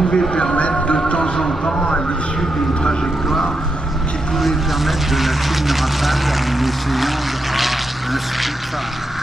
pouvait permettre de temps en temps, à l'issue d'une trajectoire, qui pouvait permettre de la une rafale en essayant de, ah, un